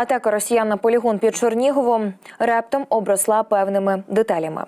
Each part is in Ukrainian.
Атака росіян на полігон під Черніговом раптом обросла певними деталями.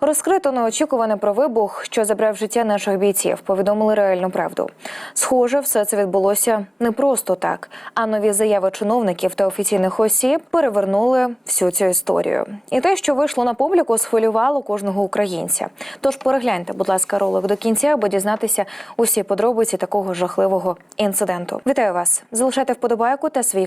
Розкрито неочікуване про вибух, що забрав життя наших бійців. Повідомили реальну правду. Схоже, все це відбулося не просто так, а нові заяви чиновників та офіційних осіб перевернули всю цю історію. І те, що вийшло на публіку, схвилювало кожного українця. Тож перегляньте, будь ласка, ролик до кінця, аби дізнатися усі подробиці такого жахливого інциденту. Вітаю вас! Залишайте вподобайку та свій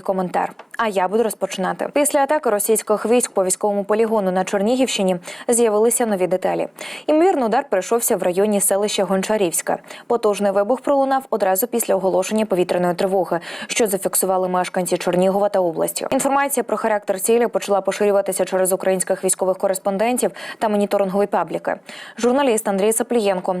коментар. А я буду розпочинати. Після атаки російських військ по військовому полігону на Чернігівщині з'явилися нові деталі. Імовірно, удар прийшовся в районі селища Гончарівська. Потужний вибух пролунав одразу після оголошення повітряної тривоги, що зафіксували мешканці Чернігова та області. Інформація про характер цілі почала поширюватися через українських військових кореспондентів та моніторингові пабліки. Журналіст Андрій Саплієнко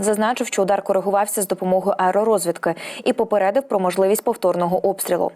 зазначив, що удар коригувався з допомогою аеророзвідки і попередив про можливість повторного обстрілу.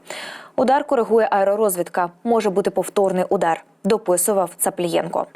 Удар коригує аеророзвідка. Може бути повторний удар. Дописував Цаплієнко.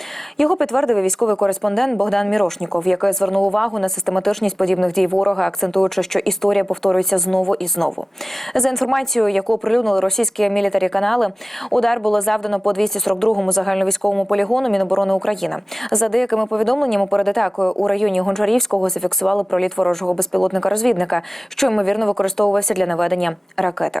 Його підтвердив військовий кореспондент Богдан Мірошніков, який звернув увагу на систематичність подібних дій ворога, акцентуючи, що історія повторюється знову і знову. За інформацією, яку оприлюднили російські мілітарі канали, удар було завдано по 242-му загальновійськовому полігону Міноборони України. За деякими повідомленнями перед атакою у районі Гончарівського зафіксували проліт ворожого безпілотника розвідника, що ймовірно використовувався для наведення ракети.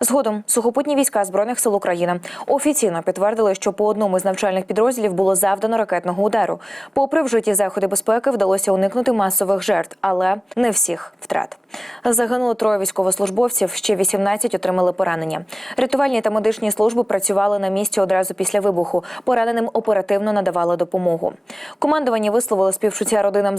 Згодом сухопутні війська збройних сил України офіційно підтвердили, що по одному з навчальних підрозділів було завдано ракетного удару. Попри вжиті заходи безпеки, вдалося уникнути масових жертв, але не всіх втрат. Загинуло троє військовослужбовців, ще 18 отримали поранення. Рятувальні та медичні служби працювали на місці одразу після вибуху. Пораненим оперативно надавали допомогу. Командування висловило співчуття родинам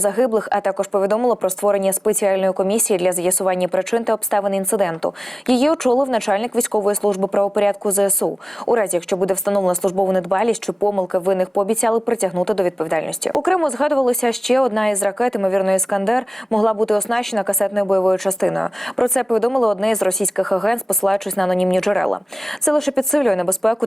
загиблих, а також повідомило про створення спеціальної комісії для з'ясування причин та обставин інциденту. Її очолив начальник військової служби правопорядку ЗСУ. У разі, якщо буде встановлена службову недбалість чи помилки винних пообіцяли притягнути до відповідальності. Окремо згадувалося ще одна із ракет, ймовірно, Іскандер, могла бути оснащена касетною бойовою частиною. Про це повідомило одне із російських агентств, посилаючись на анонімні джерела. Це лише підсилює небезпеку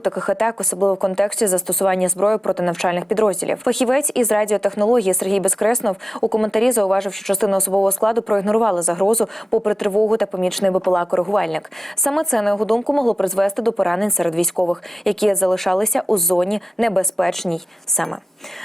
таких атак, особливо в контексті застосування зброї проти навчальних підрозділів. Фахівець із радіотехнології Сергій Безкреснов у коментарі зауважив, що частина особового складу проігнорувала загрозу, попри тривогу та помічний БПЛА коригувальник. Саме це на його думку могло призвести до поранень серед військових, які залишалися у зоні небезпечній саме.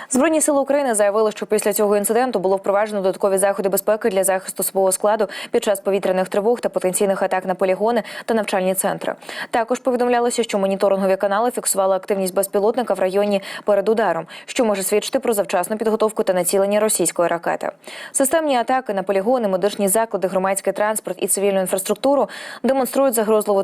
Збройні сили України заявили, що після цього інциденту було впроваджено додаткові заходи безпеки для захисту особового складу під час повітряних тривог та потенційних атак на полігони та навчальні центри. Також повідомлялося, що моніторингові канали фіксували активність безпілотника в районі перед ударом, що може свідчити про завчасну підготовку та націлення російської ракети. Системні атаки на полігони, медичні заклади, громадський транспорт і цивільну інфраструктуру демонструють загрозливу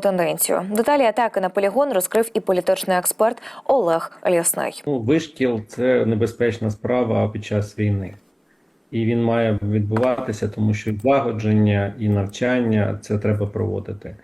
тенденцію. Деталі атаки на полігон розкрив і політичний експерт Олег Лясний. Ну, вишкіл це небезпечна справа під час війни, і він має відбуватися, тому що і злагодження і навчання це треба проводити.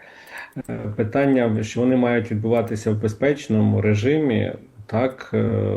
Е, Питання, що вони мають відбуватися в безпечному режимі, так е,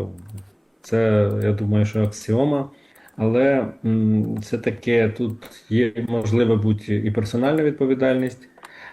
це я думаю, що аксіома. Але м, все-таки тут є можливо бути і персональна відповідальність,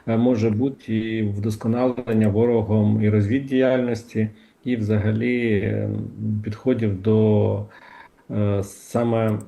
е, може бути і вдосконалення ворогом і розвіддіяльності, і взагалі е, підходів до е, саме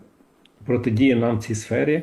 протидії нам в цій сфері.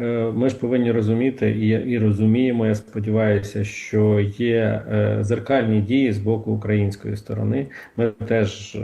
Е, Ми ж повинні розуміти і, і розуміємо, я сподіваюся, що є зеркальні дії з боку української сторони. Ми теж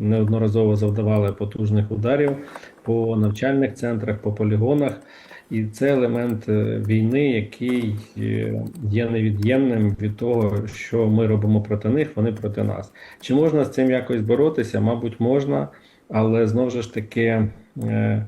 неодноразово завдавали потужних ударів по навчальних центрах, по полігонах. І це елемент е, війни, який е, є невід'ємним від того, що ми робимо проти них, вони проти нас. Чи можна з цим якось боротися? Мабуть, можна, але знову ж таки е,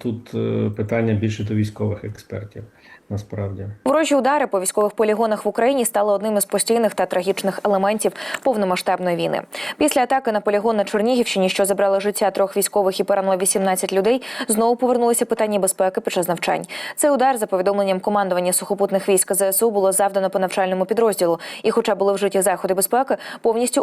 тут питання більше до військових експертів. Насправді Ворожі удари по військових полігонах в Україні стали одним із постійних та трагічних елементів повномасштабної війни. Після атаки на полігон на Чернігівщині, що забрали життя трьох військових і поранило 18 людей, знову повернулися питання безпеки під час навчань. Цей удар, за повідомленням командування сухопутних військ ЗСУ, було завдано по навчальному підрозділу. І, хоча були вжиті заходи безпеки, повністю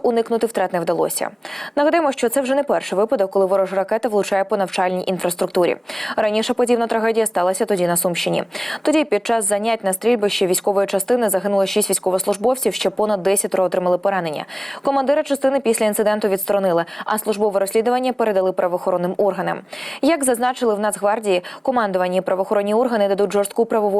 уникнути втрат не вдалося. Нагадаємо, що це вже не перший випадок, коли ворожа ракета влучає по навчальній інфраструктурі. Раніше подібна трагедія сталася тоді на Сумщині. Тоді під час занять на стрільбищі військової частини загинуло шість військовослужбовців, ще понад 10 отримали поранення. Командира частини після інциденту відсторонили, а службове розслідування передали правоохоронним органам. Як зазначили в Нацгвардії, командувані правоохоронні органи дадуть жорстку правову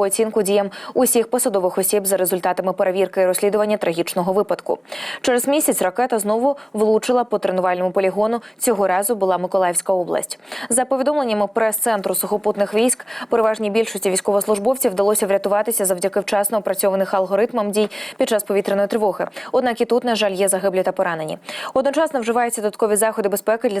оцінку діям усіх посадових осіб за результатами перевірки і розслідування трагічного випадку. Через місяць ракета знову влучила по тренувальному полігону. Цього разу була Миколаївська область. За повідомленнями прес-центру сухопутних військ, переважній більшості військовослужбовців вдалося врятуватися завдяки вчасно опрацьованих алгоритмам дій під час повітряної тривоги. Однак і тут, на жаль, є загиблі та поранені. Одночасно вживаються додаткові заходи безпеки для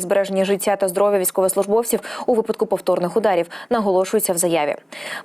збереження життя та здоров'я військовослужбовців у випадку повторних ударів. Наголошується в заяві.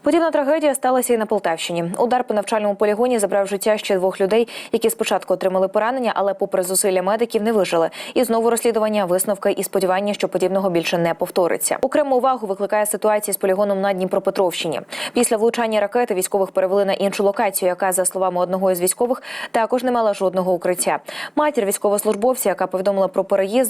Подібна трагедія сталася і на Полтавщині. Удар по навчальному полігоні забрав життя ще двох людей, які спочатку отримали поранення, але, попри зусилля медиків, не вижили. І знову розслідування, висновки і сподівання, що подібного більше не повториться. Окрему увагу викликає ситуація з полігоном на Дніпропетровщині. Після влучання ракети військових перевели на іншу локацію, яка, за словами одного із військових, також не мала жодного укриття. Матір військовослужбовця, яка повідомила про переїзд,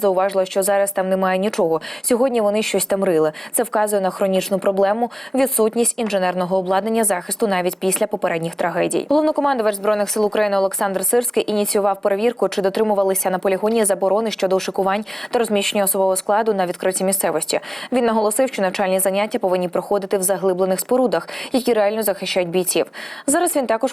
зауважила, що зараз там немає нічого. Сьогодні вони щось там рили. Це вказує на хронічну проблему відсутність інженерного обладнання захисту навіть після попередніх трагедій. Головнокомандувач збройних сил України Олександр Сирський ініціював перевірку, чи дотримувалися на полігоні заборони щодо ошикувань та розміщення особового складу на відкритій місцевості. Він наголосив, що навчальні заняття повинні проходити в заглиблених спорудах, які реально захищають бійців. Зараз він також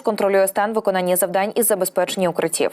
контролює стан виконання завдань із забезпечення укриттів.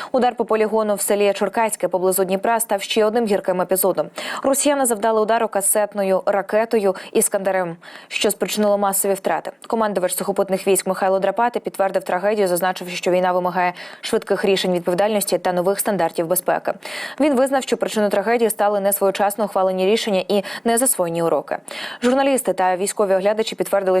Удар по полігону в селі Черкаське поблизу Дніпра став ще одним гірким епізодом. Росіяни завдали удару касетною ракетою Іскандерем, що спричинило масові втрати. Командувач сухопутних військ Михайло Драпати підтвердив трагедію, зазначивши, що війна вимагає швидких рішень відповідальності та нових стандартів безпеки. Він визнав, що причиною трагедії стали несвоєчасно ухвалені рішення і незасвоєні уроки. Журналісти та військові оглядачі підтвердили,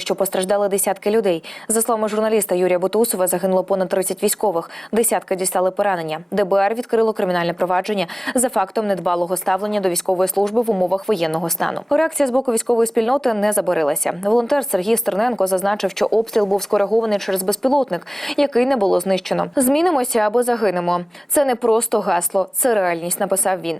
що постраждали десятки людей. За словами журналіста Юрія Бутусова, загинуло понад 30 військових. Десятки дістали поранення. ДБР відкрило кримінальне провадження за фактом недбалого ставлення до військової служби в умовах воєнного стану. Реакція з боку військової спільноти не забарилася. Волонтер Сергій Стерненко зазначив, що обстріл був скоригований через безпілотник, який не було знищено. Змінимося або загинемо. Це не просто гасло, це реальність. Написав він.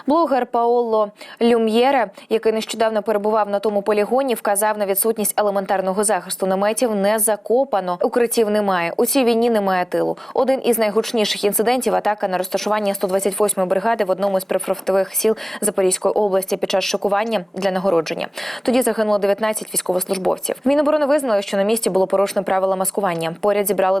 Блогер Паоло Люм'єре, який нещодавно перебував на тому полігоні, вказав на відсутність елементарного захисту наметів. Не закопано, укриттів немає. У цій війні немає тилу. Один із найгучніших інцидентів атака на розташування 128-ї бригади в одному з прифронтових сіл Запорізької області під час шокування для нагородження. Тоді загинуло 19 військовослужбовців. Міноборони визнали, що на місці було порушено правила маскування. Поряд зібрали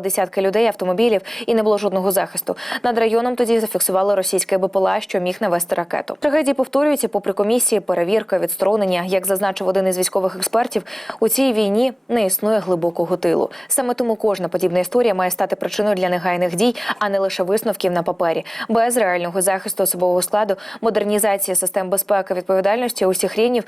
десятки людей, автомобілів і не було жодного захисту. Над районом тоді зафіксували російське БПЛА, що міг навести ракету. Трагедії повторюються попри комісії, перевірка, відсторонення. Як зазначив один із військових експертів, у цій війні не існує глибокого тилу. Саме тому кожна подібна історія має стати причиною для негайних дій, а не лише висновків на папері. Без реального захисту особового складу, модернізації систем безпеки, відповідальності усіх рівнів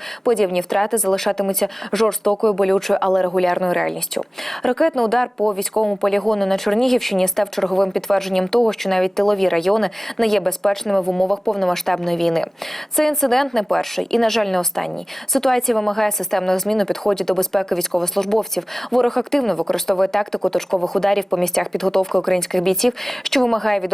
подібні втрати залишатимуться жорстокою, болючою, але регулярною реальністю. Ракетний удар по військовому полігону на Чернігівщині став черговим підтвердженням того, що навіть тилові райони не є безпечними в умовах повномасштабної війни. Цей інцидент не перший і, на жаль, не останній. Ситуація вимагає системних змін у підході до безпеки військовослужбовців. Ворог активно використовує тактику точкових ударів по місцях підготовки українських бійців, що вимагає від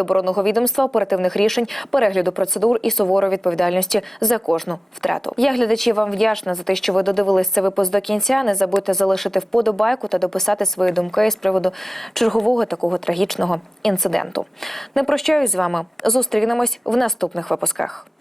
оборонного відомства оперативних рішень, перегляду процедур і суворої відповідальності за кожну втрату. Я глядачі вам вдячна за те, що ви додивились цей випуск до кінця. Не забудьте залишити вподобайку та дописати свої думки з приводу чергового такого трагічного інциденту. Не прощаюсь з вами. Зустрінемось в наступних випусках.